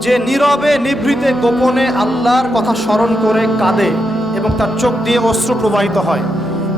যে নীরবে, নিভৃতে, গোপনে আল্লাহর কথা স্মরণ করে কাঁদে এবং তার চোখ দিয়ে অশ্রু প্রবাহিত হয়।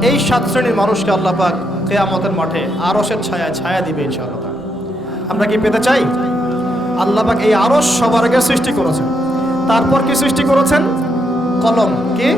এই সাত শ্রেণির মানুষকে আল্লাহ পাক কেয়ামতের মাঠে আরসের ছায়া ছায়া দিবে ইনশাআল্লাহ। আমরা কি পেতে চাই? আল্লাহ পাক এই আরস সবার আগে সৃষ্টি করেছেন। তারপর কি সৃষ্টি করেছেন? কলম। কি?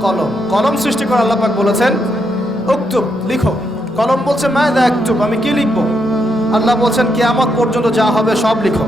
কলম। কলম সৃষ্টি করে আল্লাহ পাক বলেছেন, উক্তুব, লিখো। কলম বলছে মা দা একটুব আমি কি লিখব? আল্লাহ বলছেন, কেয়ামত পর্যন্ত যা হবে সব লিখো।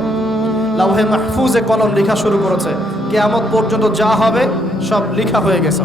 লাউহে মাহফুজে কলম লেখা শুরু করেছে। কেয়ামত পর্যন্ত যা হবে, সব লেখা হয়ে গেছে।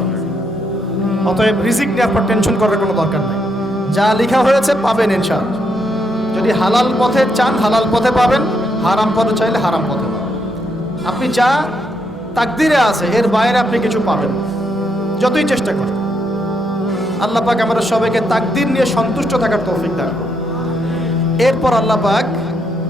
অতএব রিজিক নিয়ে আপনার টেনশন করার কোনো দরকার নেই। যা লেখা হয়েছে, পাবেন ইনশাল যদি হালাল পথে চান, হালাল পথে পাবেন। হারাম পথে চাইলে হারাম পথে আপনি যা তাকদিরে আছে, এর বাইরে আপনি কিছু পাবেন যতই চেষ্টা করেন। আল্লাহ পাক আমাদের সবাইকে তাকদির নিয়ে সন্তুষ্ট থাকার তৌফিক দান এরপর আল্লাহ পাক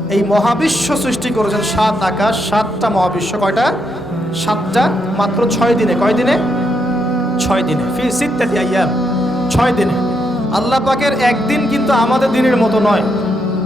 এই মহাবিশ্ব সৃষ্টি করেছেন সাত আকাশ, সাতটা মহাবিশ্ব, কয়টা? সাতটা, মাত্র ছয় দিনে, কয় দিনে? ছয় দিনে। ফি সিত্তাতি আইয়াম। ছয় দিনে। আল্লাহ পাকের একদিন কিন্তু আমাদের দিনের মতো নয়।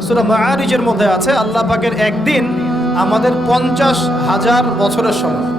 সুরা মাআরিজের মধ্যে আছে, আল্লাহ পাকের একদিন আমাদের পঞ্চাশ হাজার বছরের সময়।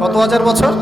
কত হাজার বছর?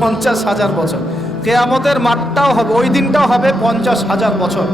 পঞ্চাশ হাজার বছর। কেয়ামতের মাঠটাও হবে, ওই দিনটাও হবে পঞ্চাশ হাজার বছর।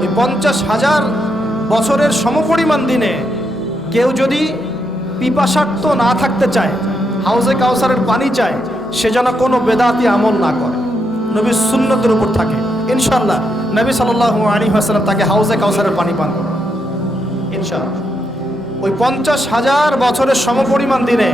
ওই পঞ্চাশ হাজার বছরের সমপরিমাণ দিনে কেউ যদি পিপাসার্থ না থাকতে চায়, হাউজে কাউসারের পানি চায়, সে যেন কোনো বেদাতি আমল না করে। নবী সুন্নতের উপর থাকে। ইনশাল্লাহ নবী সাল্লাহ আলী তাকে হাউজে কাউসারের পানি পান করে ইনশাল্লাহ ওই পঞ্চাশ হাজার বছরের সমপরিমাণ দিনে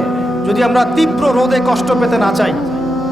যদি আমরা তীব্র রোদে কষ্ট পেতে না চাই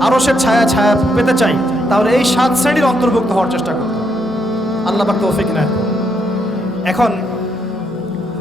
আরও সে ছায়া ছায়া পেতে চাই, তাহলে এই সাত শ্রেণির অন্তর্ভুক্ত হওয়ার চেষ্টা করতে আল্লাহ তৌফিক নেয় এখন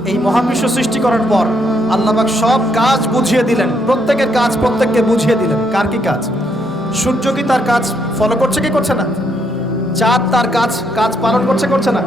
এই মহাবিশ্ব সৃষ্টি করার পর আল্লাহবাক সব কাজ বুঝিয়ে দিলেন। প্রত্যেকের কাজ প্রত্যেককে বুঝিয়ে দিলেন। কার কি কাজ? সূর্য কি তার কাজ ফলো করছে কি করছে না? চাঁদ তার কাজ কাজ পালন করছে করছে না?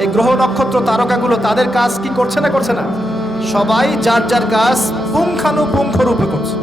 এই গ্রহ নক্ষত্র তারকাগুলো তাদের কাজ কি করছে না করছে না? সবাই যার যার কাজ পুঙ্খানুপুঙ্খ রূপে করছে।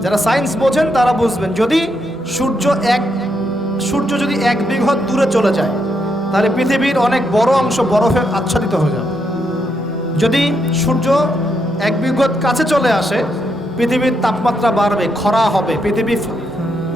যারা সায়েন্স বোঝেন তারা বুঝবেন, যদি সূর্য এক সূর্য যদি এক বিঘত দূরে চলে যায় তাহলে পৃথিবীর অনেক বড় অংশ বরফে আচ্ছাদিত হয়ে যাবে। যদি সূর্য এক বিঘত কাছে চলে আসে, পৃথিবীর তাপমাত্রা বাড়বে, খরা হবে, পৃথিবী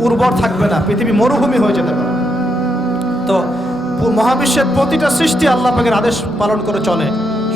উর্বর থাকবে না, পৃথিবী মরুভূমি হয়ে যেতে পারে। তো মহাবিশ্বের প্রতিটা সৃষ্টি আল্লাহ পাকের আদেশ পালন করে চলে।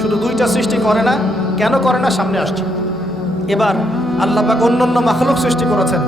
শুধু দুইটা সৃষ্টি করে না, কেন করে না সামনে আসছে। এবার আল্লাহ পাক অন্য অন্য মাখলুক সৃষ্টি করেছেন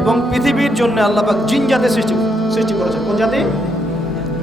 এবং পৃথিবীর জন্য আল্লাহ পাক জিন জাতি সৃষ্টি সৃষ্টি করেছেন। কোন জাতি?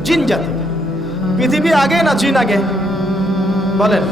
জিন জাতি। পৃথিবী আগে না জিন আগে? বলেন,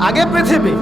আগে পৃথিবী।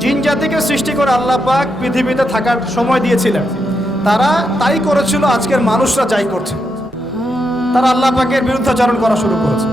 জিন জাতিকে সৃষ্টি করে আল্লাহ পাক পৃথিবীতে থাকার সময় দিয়েছিলেন। তারা তাই করেছিল, আজকের মানুষরা যাই করছে। তারা আল্লাহ পাকের বিরুদ্ধাচরণ করা শুরু করেছে।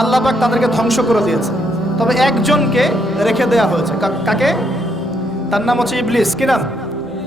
আল্লাহ পাক তাদেরকে ধ্বংস করে দিয়েছে। তবে একজনকে রেখে দেয়া হয়েছে। কাকে? তার নাম হচ্ছে ইবলিস। কি নাম?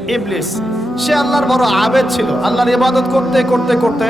ইবলিস। সে আল্লাহর বড় আবেদ ছিল। আল্লাহর ইবাদত করতে করতে করতে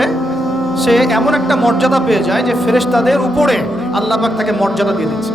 সে এমন একটা মর্যাদা পেয়ে যায় যে ফেরেশতাদের উপরে আল্লাহ পাক তাকে মর্যাদা দিয়ে দিচ্ছে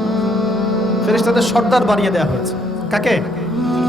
ফেরেশতাদের সর্দার বানিয়ে দেওয়া হয়েছে। কাকে?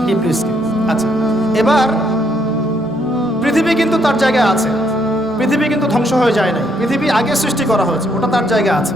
ইবলিসকে। আচ্ছা এবার পৃথিবী কিন্তু তার জায়গায় আছে। পৃথিবী কিন্তু ধ্বংস হয়ে যায় নাই। পৃথিবী আগে সৃষ্টি করা হয়েছে, ওটা তার জায়গায় আছে।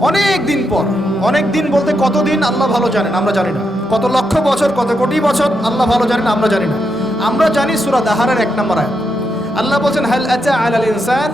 অনেক দিন পর, অনেক দিন বলতে কতদিন আল্লাহ ভালো জানেন, আমরা জানি না। কত লক্ষ বছর, কত কোটি বছর, আল্লাহ ভালো জানেন, আমরা জানি না। আমরা জানি সুরা দাহারের এক নম্বর আয়াত। আল্লাহ বলছেন, হাল আতা আলাল ইনসান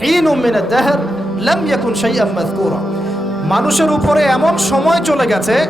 হিনুম মিন আদ-দাহর, লাম ইয়াকুন শাইআন মাযকুরা। মানুষের উপরে এমন সময় চলে গেছে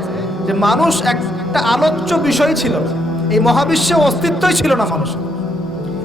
যে মানুষ একটা আলোচ্য বিষয় ছিল না। এই মহাবিশ্বে অস্তিত্বই ছিল না মানুষ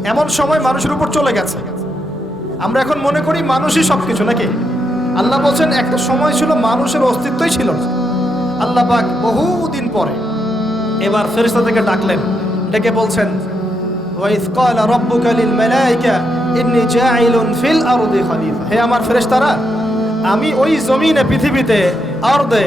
এমন সময় মানুষের উপর চলে গেছে। আমরা এখন মনে করি মানুষই সব কিছু নাকি? আল্লাহ বলছেন, একটা সময় ছিল মানুষের অস্তিত্বই ছিল না। আল্লাহ পাক বহুদিন পরে এবার ফেরেশতা থেকে ডাকলেন। ডেকে বলছেন ওয়াইজ ক্বালা রাব্বুকা লিল মালাইকা ইন্নী জাইলুন ফিল আরদি খলিফা হে আমার ফেরেশতারা, আমি ওই জমিনে, পৃথিবীতে আরদে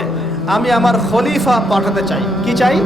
আমি আমার খলিফা পাঠাতে চাই। কি চাই?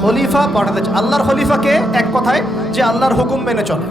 খলিফা পাঠাতে চাই। আল্লাহর খলিফাকে এক কথায়, যে আল্লাহর হুকুম মেনে চলে।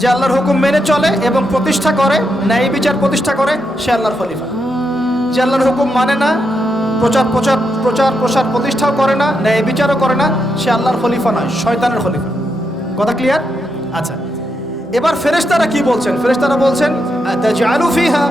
যে আল্লাহর হুকুম মেনে চলে এবং প্রতিষ্ঠা করে, ন্যায় বিচার প্রতিষ্ঠা করে, সে আল্লাহর খলিফা। যে আল্লাহর হুকুম মানে না, প্রচার প্রচার প্রচার, প্রসার প্রতিষ্ঠাও করে না, ন্যায় বিচারও করে না, সে আল্লাহর খলিফা নয়, শয়তানের খলিফা। কথা ক্লিয়ার আচ্ছা। এবার ফেরেশতারা কি বলছেন? ফেরেশতারা বলছেন ফিহা?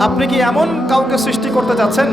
আপনি কি এমন কাউকে সৃষ্টি করতে যাচ্ছেন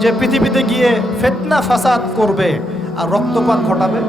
যে পৃথিবীতে গিয়ে ফেতনা, ফাসাদ করবে আর রক্তপাত ঘটাবে?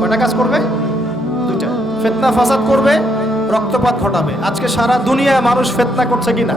কয়টা কাজ করবে? দুইটা। ফেতনা, ফাসাদ করবে, রক্তপাত ঘটাবে। আজকে সারা দুনিয়ায় মানুষ ফেতনা করছে কি না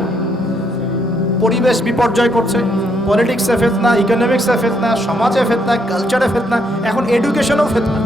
পরিবেশ বিপর্যয় করছে। পলিটিক্সে ফেতনা ইকোনমিক্সে ফেতনা, সমাজে ফেতনা কালচারে ফেতনা, এখন এডুকেশনেও ফেতনা।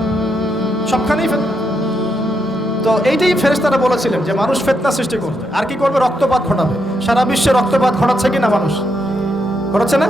সবখানেই ফেতনা। তো এইটাই ফেরেস্তারা বলেছিলেন যে মানুষ ফেতনা সৃষ্টি করবে। আর কি করবে? রক্তপাত ঘটাবে। সারা বিশ্বে রক্তপাত ঘটাচ্ছে কি না মানুষ? ঘটাচ্ছে না?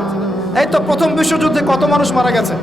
এই তো প্রথম বিশ্বযুদ্ধে কত মানুষ মারা গেছে?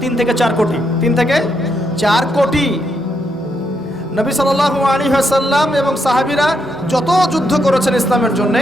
তিন থেকে চার কোটি। তিন থেকে চার কোটি। নবী সাল্লাল্লাহু আলাইহি ওয়াসাল্লাম এবং সাহাবীরা যত যুদ্ধ করেছেন ইসলামের জন্য,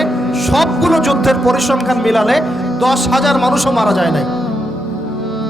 সবগুলো যুদ্ধের পরিসংখ্যান মিলালে দশ হাজার মানুষও মারা যায় নাই।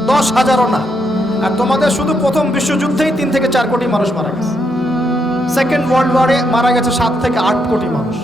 দশ হাজারও না। আর তোমাদের শুধু প্রথম বিশ্বযুদ্ধেই তিন থেকে চার কোটি মানুষ মারা গেছে। সেকেন্ড ওয়ার্ল্ড ওয়ারে মারা গেছে সাত থেকে আট কোটি মানুষ।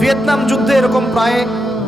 ভিয়েতনাম যুদ্ধে এরকম প্রায়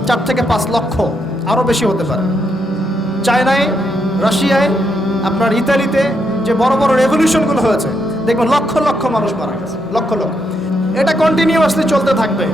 চার থেকে পাঁচ লক্ষ, আরও বেশি হতে পারে। চায়নায়, রাশিয়ায়, আপনার ইতালিতে যে বড় বড় রেভলিউশনগুলো হয়েছে দেখবেন লক্ষ লক্ষ মানুষ মারা গেছে, লক্ষ লক্ষ। এটা কন্টিনিউয়াসলি চলতে থাকবে।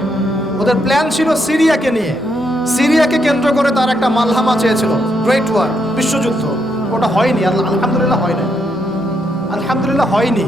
ওদের প্ল্যান ছিল সিরিয়াকে নিয়ে। সিরিয়াকে কেন্দ্র করে তার একটা মালহামা চেয়েছিল গ্রেট ওয়ার বিশ্বযুদ্ধ। ওটা হয়নি আলহামদুলিল্লাহ হয় না আলহামদুলিল্লাহ হয়নি।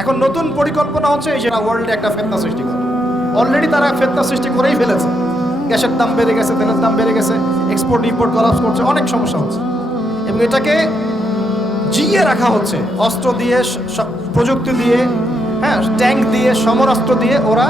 এখন নতুন পরিকল্পনা হচ্ছে এই যে ওয়ার্ল্ডে একটা ফেতনা সৃষ্টি করে। অলরেডি তারা ফেতনা সৃষ্টি করেই ফেলেছে। গ্যাসের দাম বেড়ে গেছে, তেলের দাম বেড়ে গেছে এক্সপোর্ট ইম্পোর্ট কলাপস করছে, অনেক সমস্যা হচ্ছে। এবং এটাকে জিয়ে রাখা হচ্ছে। অস্ত্র দিয়ে প্রযুক্তি দিয়ে হ্যাঁ ট্যাঙ্ক দিয়ে, সমরাস্ত্র দিয়ে ওরা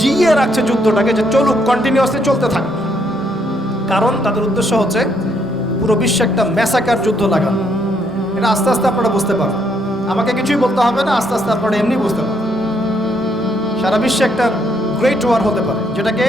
জিয়ে রাখছে যুদ্ধটাকে যে চলুক কন্টিনিউয়াসলি চলতে থাক। কারণ তাদের উদ্দেশ্য হচ্ছে পুরো বিশ্বে একটা ম্যাসাকার যুদ্ধ লাগানো। এটা আস্তে আস্তে আপনারা বুঝতে পারবেন। আমাকে কিছুই বলতে হবে না, আস্তে আস্তে আপনারা এমনি বুঝতে পারবেন। সারা বিশ্বে একটা গ্রেট ওয়ার হতে পারে, যেটাকে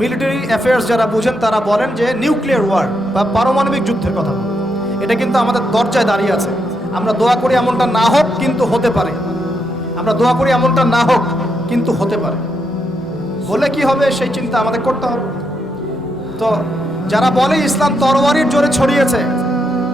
মিলিটারি অ্যাফেয়ার্স যারা বুঝেন তারা বলেন যে নিউক্লিয়ার ওয়ার বা পারমাণবিক যুদ্ধের কথা বলে। এটা কিন্তু আমাদের দরজায় দাঁড়িয়ে আছে। আমরা দোয়া করি এমনটা না হোক, কিন্তু হতে পারে। আমরা দোয়া করি এমনটা না হোক, কিন্তু হতে পারে। হলে কি হবে, সেই চিন্তা আমাদের করতে হবে। তো যারা বলে ইসলাম তরবারির জোরে ছড়িয়েছে,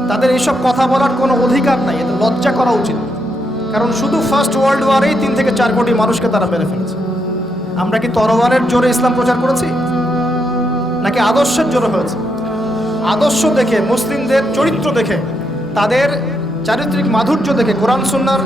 তাদের এইসব কথা বলার কোনো অধিকার নাই, এতে লজ্জা করা উচিত। কারণ শুধু ফার্স্ট ওয়ার্ল্ড ওয়ারেই তিন থেকে চার কোটি মানুষকে তারা মেরে ফেলেছে। আমরা কি তরবারের জোরে ইসলাম প্রচার করেছি? নাকি আদর্শের জোরে হয়েছে? আদর্শ দেখে, মুসলিমদের চরিত্র দেখে, তাদের চারিত্রিক মাধুর্য দেখে, কোরআন, সুন্নার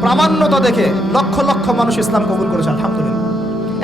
প্রামাণ্যতা দেখে লক্ষ লক্ষ মানুষ ইসলাম কবুল করেছে, আলহামদুলিল্লাহ।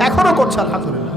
এখনও করছে, আলহামদুলিল্লাহ।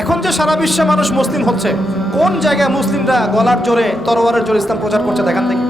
এখন যে সারা বিশ্বে মানুষ মুসলিম হচ্ছে, কোন জায়গায় মুসলিমরা গলার জোরে, তরোয়ারের জোরে ইসলাম প্রচার করছে দেখান থেকে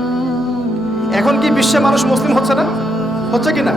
এখন কি বিশ্বে মানুষ মুসলিম হচ্ছে না? হচ্ছে কি না?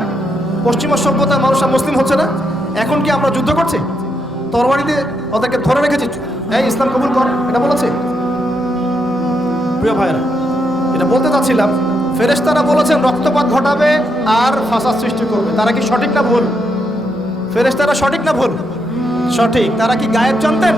পশ্চিমা সভ্যতার মানুষরা মুসলিম হচ্ছে না? এখন কি আমরা যুদ্ধ করছি? তরবারি দিয়ে ওদেরকে ধরে রেখেছি? এই, ইসলাম কবুল কর, এটা বলেছে? প্রিয় ভাইরা, এটা বলতে চাচ্ছিলাম, ফেরেশতারা বলেছেন রক্তপাত ঘটাবে আর ফাসাদ সৃষ্টি করবে। তারা কি সঠিক না ভুল? ফেরেশতারা সঠিক না ভুল? সঠিক। তারা কি গায়েব জানতেন?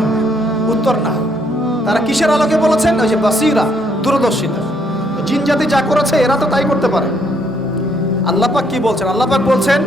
উত্তর না। তারা কিসের আলোকে বলেছেন? ওই যে বাসিরা দূরদর্শিতা জিন জাতি যা করেছে, এরা তো তাই করতে পারে। আল্লাহ পাক কি বলছেন? আল্লাহ পাক বলছেন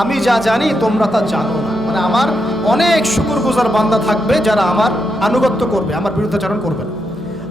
আমি যা জানি, তোমরা তা জানো না। মানে আমার অনেক শুকরগুজার বান্দা থাকবে যারা আমার আনুগত্য করবে, আমার বিরুদ্ধাচরণ করবে না।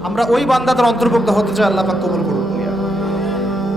আমরা ওই বান্দাদের অন্তর্ভুক্ত হতে চাই, আল্লাহ পাক কবুল করুন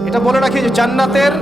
এটা বলে রাখি যে জান্নাতের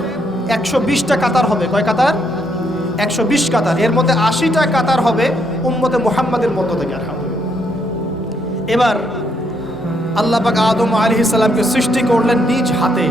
একশো বিশটা কাতার হবে। কয় কাতার? একশো বিশ কাতার। এর মধ্যে আশিটা কাতার হবে উম্মতে মোহাম্মদের মধ্য থেকে, আলহামদুলিল্লাহ। এবার আল্লাহ পাক আদম আলী সাল্লামকে সৃষ্টি করলেন নিজ হাতে।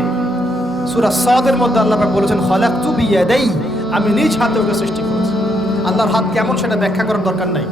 সুরা সদের মধ্যে আল্লাহ পাক বলেছেন, খলাকতু বিয়াদাই। আমি নিজ হাতে ওকে সৃষ্টি করেছি। আল্লাহর হাত কেমন সেটা ব্যাখ্যা করার দরকার নাই।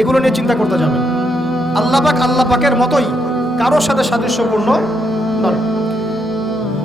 এগুলো নিয়ে চিন্তা করতে যাবেন। আল্লাহ পাক আল্লাহ পাকের মতোই কারোর সাথে সাদৃশ্যপূর্ণ নয়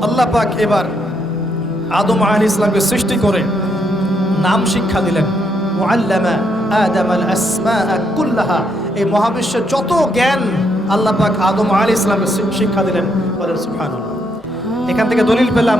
আল্লাহ পাক এবার আদম আলী ইসলামকে সৃষ্টি করে নাম শিক্ষা দিলেন। এই মহাবিশ্বের যত জ্ঞান আল্লাহ পাক আদম আলী ইসলামকে শিক্ষা দিলেন এখান থেকে দলিল পেলাম,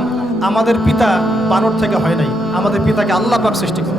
আমাদের পিতা বানর থেকে হয় নাই। আমাদের পিতাকে আল্লাহ পাক সৃষ্টি করেছে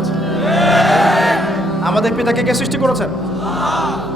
আমাদের পিতাকে কে সৃষ্টি করেছেন?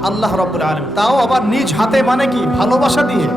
আল্লাহ রব্বুল আলম তাও আবার নিজ হাতে মানে কি? ভালোবাসা দিয়ে,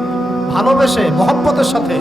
ভালোবেসে, মহব্বতের সাথে।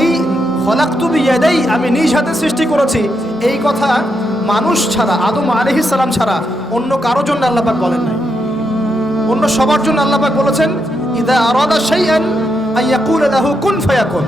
এই হলাক্তুবি ইয়াদাই আমি নিজ হাতে সৃষ্টি করেছি। এই কথা মানুষ ছাড়া, আদম সালাম ছাড়া অন্য কারও জন্য আল্লাপাক বলেন নাই। অন্য সবার জন্য আল্লাপাক বলেছেন, ইদা আরাদা শাইআন আইয়াকুল লাহু কুন ফায়াকুন।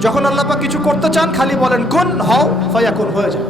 যখন আল্লাপাক কিছু করতে চান, খালি বলেন, কুন, হও, ফায়াকুন, হয়ে যায়।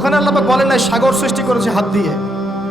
ওখানে আল্লাপাক বলেন নাই, সাগর সৃষ্টি করেছে হাত দিয়ে।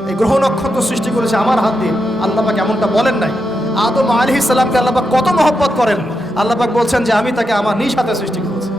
এই গ্রহ নক্ষত্র সৃষ্টি করেছে আমার হাত দিয়ে। আল্লাপাক এমনটা বলেন নাই। আদম আলী ইসলামকে আল্লাপাক কত মহব্বত করেন। আল্লাপাক বলছেন যে, আমি তাকে আমার নিজ হাতে সৃষ্টি করেছি।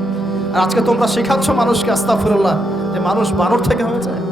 আর আজকে তোমরা শেখাচ্ছ মানুষকে আস্তাফিরুল্লাহ যে মানুষ বানর থেকে হয়ে যায়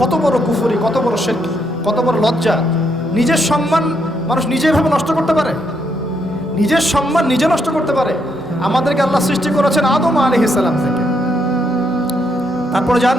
কত বড় কুফুরি, কত বড় শেখ কত বড় লজ্জা। নিজের সম্মান মানুষ নিজেভাবে নষ্ট করতে পারে? নিজের সম্মান নিজে নষ্ট করতে পারে? আমাদেরকে আল্লাহ সৃষ্টি করেছেন আদম আলী থেকে। তারপরে যান,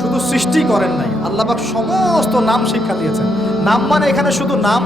শুধু সৃষ্টি করেন নাই, আল্লাহবাক সমস্ত নাম শিক্ষা দিয়েছেন। নাম মানে এখানে শুধু নাম,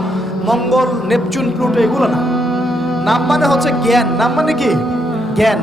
মঙ্গল, নেপচুন, প্লুটো এগুলো না। নাম মানে হচ্ছে জ্ঞান। নাম মানে কি? জ্ঞান।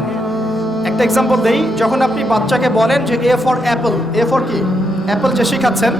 একটা এক্সাম্পল দেই, যখন আপনি বাচ্চাকে বলেন যে A for apple A for কি? অ্যাপল যে শেখাচ্ছেন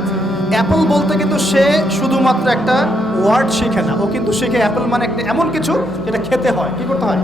অ্যাপল বলতে কিন্তু সে শুধুমাত্র একটা ওয়ার্ড শিখে না। ও কিন্তু শিখে অ্যাপল মানে একটা এমন কিছু যেটা খেতে হয়। কি করতে হয়?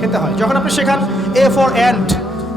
খেতে হয়। যখন আপনি শেখান এ ফর অ্যান্ট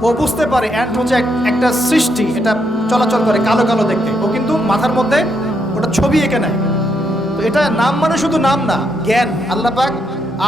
ও বুঝতে পারে অ্যান্ট হচ্ছে একটা সৃষ্টি, এটা চলাচল করে কালো কালো দেখতে। ও কিন্তু মাথার মধ্যে ওটা ছবি এঁকে নেয়। তো এটা নাম মানে শুধু নাম না, জ্ঞান। আল্লাহ পাক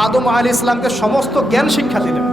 আদম আলী ইসলামকে সমস্ত জ্ঞান শিক্ষা দিলেন।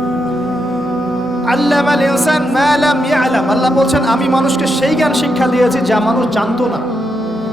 আল্লাহ বলছেন, আমি মানুষকে সেই জ্ঞান শিক্ষা দিয়েছি যা মানুষ জানতো না।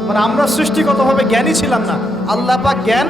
মানে আমরা সৃষ্টিগতভাবে জ্ঞানী ছিলাম না। আল্লাহ পাক জ্ঞান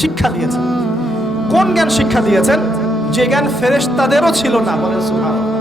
শিক্ষা দিয়েছেন। কোন জ্ঞান শিক্ষা দিয়েছেন? যে জ্ঞান ফেরেশতাদেরও ছিল না বলেন সুবহানাল্লাহ।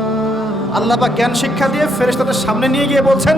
আল্লাহ পাক জ্ঞান শিক্ষা দিয়ে ফেরেশতাদের সামনে নিয়ে গিয়ে বলছেন,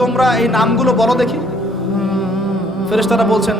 তোমরা এই নামগুলো বলো দেখি। ফেরেশতারা বলছেন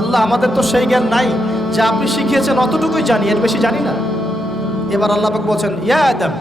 আল্লাহ আমাদের তো সেই জ্ঞান নাই, যা আপনি শিখিয়েছেন অতটুকুই জানি, এর বেশি জানি না। এবার আল্লাহ বলছেন আদম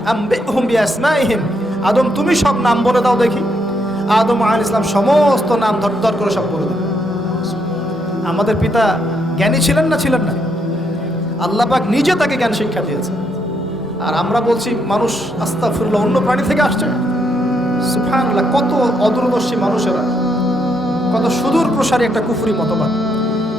আদম, তুমি সব নাম বলে দাও দেখি। আদম আলাইহিস ইসলাম সমস্ত নাম ধর ধর করে সব বলে দিলেন আমাদের পিতা জ্ঞানী ছিলেন না ছিলেন না। আল্লাহ পাক নিজে তাকে জ্ঞান শিক্ষা দিয়েছে আর আমরা বলছি, মানুষ আস্তা আস্তাফুল্লাহ অন্য প্রাণী থেকে আসছে সুফানুল্লাহ কত অদূরদর্শী মানুষেরা, কত সুদূর প্রসারী একটা কুফুরি মতবাদ।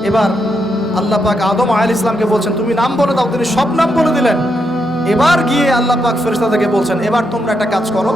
এবার আল্লাহ পাক আদম আল ইসলামকে বলছেন, তুমি নাম বলে দাও, তিনি সব নাম বলে দিলেন। এবার গিয়ে আল্লাহ পাক ফেরেশতা থেকে বলছেন, এবার তোমরা একটা কাজ করো।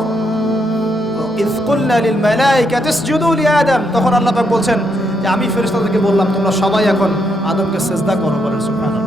তখন আল্লাহ পাক বলছেন, যে আমি ফেরেশতাদেরকে বললাম, তোমরা সবাই এখন আদমকে সেজদা করো বলেন সুবহানাল্লাহ।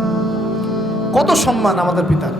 কত সম্মান আমাদের পিতার।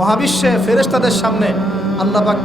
মহাবিশ্বে ফেরেশতাদের সামনে আল্লাপাক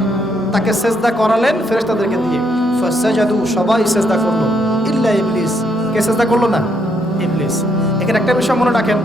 তাকে সেজদা করালেন ফেরেশতাদেরকে দিয়ে। ফাসাজাদু, সবাই সেজদা করল। ইল্লা ইবলিস। কে সেজদা করল না? ইবলিস। এখানে একটা বিষয় মনে রাখেন,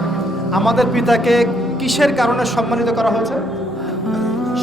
আমাদের পিতাকে কিসের কারণে সম্মানিত করা হয়েছে?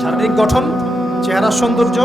শারীরিক গঠন, চেহারার সৌন্দর্য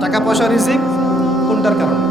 টাকা পয়সা রিজিক, কোনটার কারণে?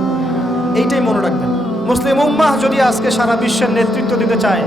এইটাই মনে রাখবেন। মুসলিম উম্মাহ যদি আজকে সারা বিশ্বের নেতৃত্ব দিতে চায়,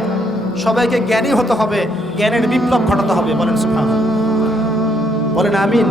সবাইকে জ্ঞানী হতে হবে, জ্ঞানের বিপ্লব ঘটাতে হবে, বলেন সুফান বলেন আমিন।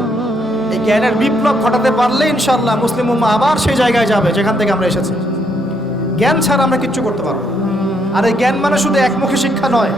এই জ্ঞানের বিপ্লব ঘটাতে পারলে ইনশাল্লাহ মুসলিম উম্মা আবার সেই জায়গায় যাবে, যেখান থেকে আমরা এসেছি। জ্ঞান ছাড়া আমরা কিচ্ছু করতে পারব আর এই জ্ঞান মানে শুধু একমুখী শিক্ষা নয়,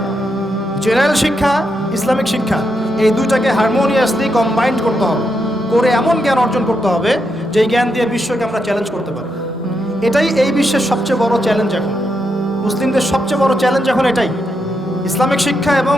জেনারেল শিক্ষা, ইসলামিক শিক্ষা, এই দুইটাকে হারমোনিয়াসলি কম্বাইন্ড করতে হবে। করে এমন জ্ঞান অর্জন করতে হবে যে জ্ঞান দিয়ে বিশ্বকে আমরা চ্যালেঞ্জ করতে পারি। এটাই এই বিশ্বের সবচেয়ে বড় চ্যালেঞ্জ এখন। মুসলিমদের সবচেয়ে বড় চ্যালেঞ্জ এখন এটাই। ইসলামিক শিক্ষা এবং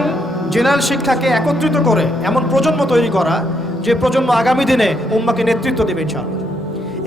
জেনারেল শিক্ষাকে একত্রিত করে এমন প্রজন্ম তৈরি করা যে প্রজন্ম আগামী দিনে উম্মাকে নেতৃত্ব দেবে, ইনশাআল্লাহ।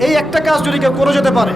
এই একটা কাজ যদি কেউ করে যেতে পারে,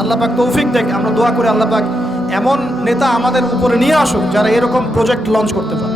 আল্লাহ পাক তৌফিক দেখ আমরা দোয়া করে আল্লাহ পাক এমন নেতা আমাদের উপরে নিয়ে আসুক যারা এরকম প্রজেক্ট লঞ্চ করতে পারে।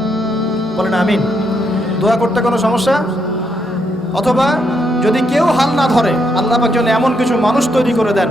বলেন আমিন। দোয়া করতে কোনো সমস্যা? অথবা যদি কেউ হাল না ধরে, আল্লাহ পাক যেন এমন কিছু মানুষ তৈরি করে দেন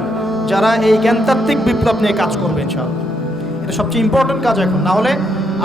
যারা এই জ্ঞানতাত্ত্বিক বিপ্লব নিয়ে কাজ করবে, ইনশাআল্লাহ। এটা সবচেয়ে ইম্পর্টেন্ট কাজ এখন। না হলে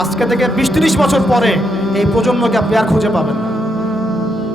আজকে থেকে বিশ তিরিশ বছর পরে এই প্রজন্মকে আপনি আর খুঁজে পাবেন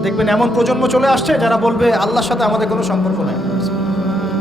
দেখবেন এমন প্রজন্ম চলে আসছে যারা বলবে, আল্লাহর সাথে আমাদের কোনো সম্পর্ক নাই।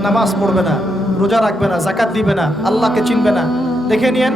নামাজ পড়বে না, রোজা রাখবে না জাকাত দিবে না, আল্লাহকে চিনবে না। দেখে নিয়েন,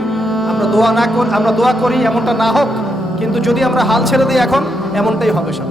আমরা দোয়া না করি আমরা দোয়া করি এমনটা না হোক, কিন্তু যদি আমরা হাল ছেড়ে দিই এখন, এমনটাই হবে সব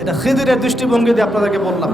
এটা খিদিরের দৃষ্টিভঙ্গি দিয়ে আপনাদেরকে বললাম।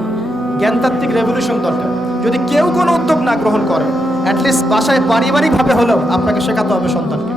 জ্ঞানতাত্ত্বিক রেভলিউশন দরকার। যদি কেউ কোনো উদ্যোগ না গ্রহণ করে অ্যাটলিস্ট বাসায় পারিবারিকভাবে হলেও আপনাকে শেখাতে হবে সন্তানকে।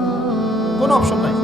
কোনো অপশন নাই।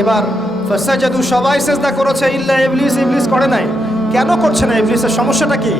এবার ফাসাজাদু সবাই সেজদা করেছে, ইল্লা ইবলিস ইবলিস করে নাই। কেন করছে না ইবলিসের সমস্যাটা কি?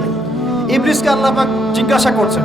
ইবলিসকে আল্লাহ পাক জিজ্ঞাসা করছেন।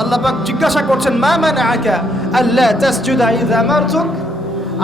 আল্লাহ পাক জিজ্ঞাসা করছেন, মা মানে আকা আল্লাহ তাসজুদা ইযা মারতুক?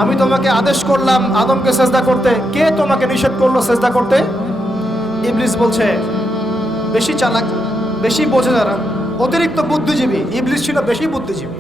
আমি তোমাকে আদেশ করলাম আদমকে সেজদা করতে। কে তোমাকে নিষেধ করল সেজদা করতে? ইবলিস বলছে, বেশি চালাক বেশি বোঝে যারা অতিরিক্ত বুদ্ধিজীবী, ইবলিস ছিল বেশি বুদ্ধিজীবী।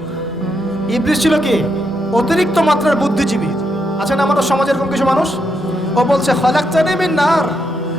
ইবলিস ছিল কি? অতিরিক্ত মাত্রার বুদ্ধিজীবী। আছেন আমাদের সমাজের এরকম কিছু মানুষ? ও বলছে নার।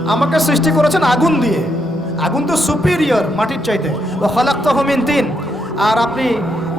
আমাকে সৃষ্টি করেছেন আগুন দিয়ে। আগুন তো সুপিরিয়র মাটির চাইতে। ও হলাক্ত হমিন তিন। আর আপনি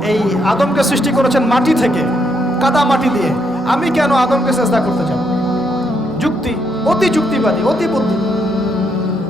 এই আদমকে সৃষ্টি করেছেন মাটি থেকে, কাদা মাটি দিয়ে। আমি কেন আদমকে চেষ্টা করতে যাব? যুক্তি, অতি যুক্তিবাদী, অতি বুদ্ধি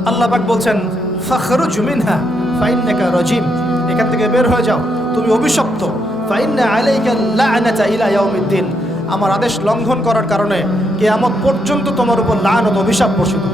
আল্লাহ পাক বলছেন ফখরুজ মিনহা, ফাইন্নাকা রাজিম। এখান থেকে বের হয়ে যাও, তুমি অভিশপ্ত। ফাইন্না আলাইকা লা'নাতা ইলা ইয়াউমিদ্দিন। আমার আদেশ লঙ্ঘন করার কারণে কে কিয়ামত পর্যন্ত তোমার উপর লানত, অভিশাপ বর্ষিত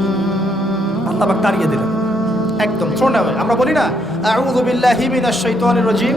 আল্লাহ পাক তাড়িয়ে দিলেন। একদম থ্রোন আমরা বলি না, আউযু বিল্লাহি মিনাশ শাইতানির রাজিম।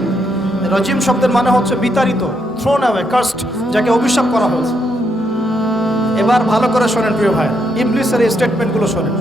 রাজিম শব্দের মানে হচ্ছে বিতাড়িত থ্রোন অ্যাওয়ে কার্সড যাকে অভিশাপ করা হয়েছে। এবার ভালো করে শোনেন প্রিয় ভাই, ইবলিসের এই স্টেটমেন্টগুলো শোনেন।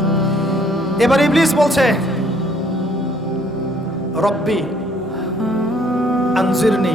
এবার ইবলিস বলছে রব্বি, আনজিরনি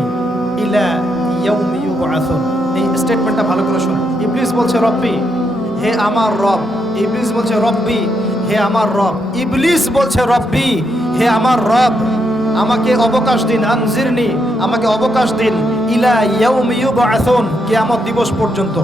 ইলা ইয়াউমি ইউবআসুন। এই স্টেটমেন্টটা ভালো করে শুনুন ইবলিস বলছে, রব্বি, হে আমার রব। ইবলিস বলছে, রব্বি, হে আমার রব। ইবলিস বলছে, রব্বি, হে আমার রব, আমাকে অবকাশ দিন, আনজিরনি, আমাকে অবকাশ দিন, ইলা ইয়াউমি ইউবআসুন, কিয়ামত দিবস পর্যন্ত।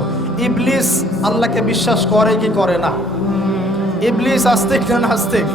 ইবলিস আল্লাহকে বিশ্বাস করে কি করে না? ইবলিস আস্তিক না নাস্তিক?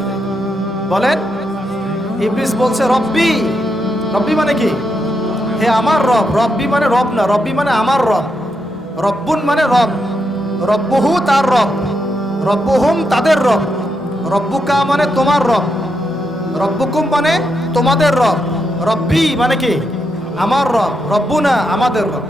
বলেন। ইবলিস বলছে, রব্বি রব্বি মানে কি? হে আমার রব, রব্বি মানে রব না, রব্বি মানে আমার রব। রব্বুন মানে রব। রব্বহু তার রব। রব্বহুম তাদের রব। রব্বুকা মানে তোমার রব। রব্বুকুম মানে তোমাদের রব। রব্বি মানে কি? আমার রব। রব্বুনা আমাদের রব।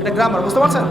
এটা গ্রামার বুঝতে পারছেন?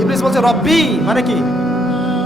ইবলিস বলছে, রব্বি মানে কি?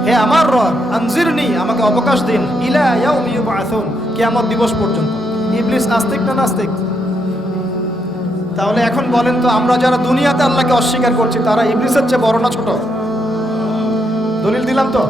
হে আমার রব, আনজিরনি, আমাকে অবকাশ দিন। ইলা ইয়াউমি ইউবআসুন কিয়ামত দিবস পর্যন্ত। ইবলিস আস্তিক না নাস্তিক? তাহলে এখন বলেন তো, আমরা যারা দুনিয়াতে আল্লাহকে অস্বীকার করছি, তারা ইবলিসের চেয়ে বড় না ছোট? দলিল দিলাম তো?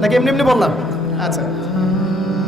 নাকি এমনি এমনি বললাম? আচ্ছা।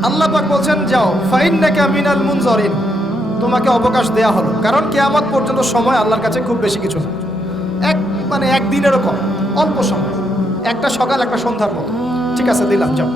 আল্লাহ পাক বলছেন, যাও ফাইন ফাইন্নাকা মিনাল মুনজারিন। তোমাকে অবকাশ দেয়া হলো। কারণ কিয়ামত পর্যন্ত সময় আল্লাহর কাছে খুব বেশি কিছু না। এক মানে একদিনেরও কম অল্প সময়। একটা সকাল, একটা সন্ধ্যার মতো। ঠিক আছে, দিলাম, যাও।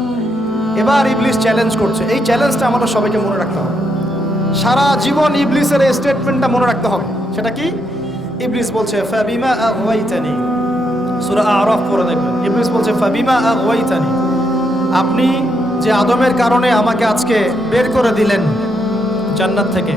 এবার ইবলিস চ্যালেঞ্জ করছে। এই চ্যালেঞ্জটা আমাদের সবাইকে মনে রাখতে হবে। সারা জীবন ইবলিসের স্টেটমেন্টটা মনে রাখতে হবে। সেটা কি? ইবলিস বলছে, ফাবিমা আগাইতানি সূরা আরাফ পড়ে দেখবেন। ইবলিস বলছে, ফাবিমা আগাইতানি আপনি যে আদমের কারণে আমাকে আজকে বের করে দিলেন জান্নাত থেকে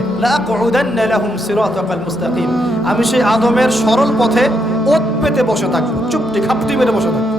মুস্তাকিম। আমি সেই আদমের সরল পথে ওত পেতে বসে থাকব। চুপটি, খাপটি মেরে বসে থাকব।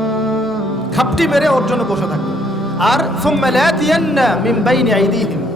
খাপটি মেরে ওর জন্য বসে থাকব। আর, সুম্মা লাতিয়ান্না মিন বাইনি আইদিহিম।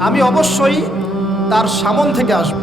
আমি অবশ্যই তার সামন থেকে আসব।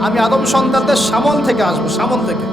আমি আদম সন্তানদের সামন থেকে আসব সামন থেকে।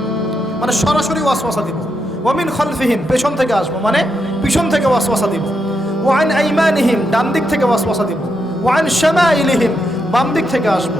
মানে সরাসরি ওয়াসওয়াসা দিব। ওয়ামিন খলফিহিম, পেছন থেকে আসব। মানে পিছন থেকে ওয়াসওয়াসা দিব। ওয়ান আইমানিহিম, ডান দিক থেকে ওয়াসওয়াসা দিব। ওয়ান শামাইলিহিম, বাম দিক থেকে আসব।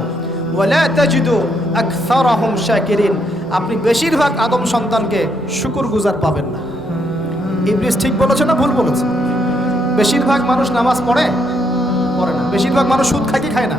আপনি বেশিরভাগ আদম সন্তানকে শুকরগুজার পাবেন না। ইবলিস ঠিক বলেছে না ভুল বলেছে? বেশিরভাগ মানুষ নামাজ পড়ে পড়ে না। বেশিরভাগ মানুষ সুদ খায় কি খায় না?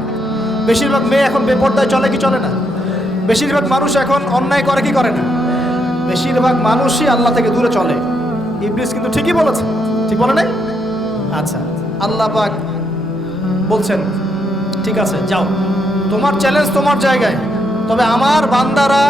বেশিরভাগ মেয়ে এখন বেপর্দায় চলে কি চলে না? বেশিরভাগ মানুষ এখন অন্যায় করে কি করে না? বেশিরভাগ মানুষই আল্লাহ থেকে দূরে চলে। ইবলিস কিন্তু ঠিকই বলেছে। ঠিক বলে নাই? আচ্ছা আল্লাহ পাক বলছেন, ঠিক আছে, যাও। তোমার চ্যালেঞ্জ তোমার জায়গায়। তবে আমার বান্দারা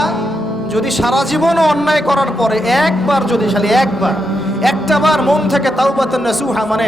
যদি সারা জীবনও অন্যায় করার পরে একবার যদি, খালি একবার, একটা বার মন থেকে তাও তাওবাতুন নাসুহা মানে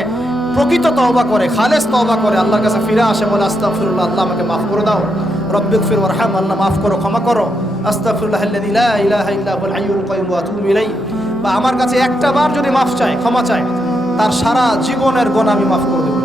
প্রকৃত তওবা করে, খালেস তওবা করে, আল্লাহর কাছে ফিরে আসে বলে, আস্তাগফিরুল্লাহ, আল্লাহ আমাকে মাফ করে দাও। রব্বিক ফির ওয়ারহাম, আল্লাহ মাফ করো, ক্ষমা করো। আতুবু ইলাইহি। বা আমার কাছে একটা বার যদি মাফ চায়, ক্ষমা চায়, তার সারা জীবনের গুনাহ আমি মাফ করে দেবো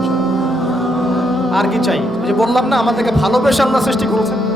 আর কি চাই? যে বললাম না, আমাদেরকে ভালোবেসে আল্লাহ সৃষ্টি করেছেন।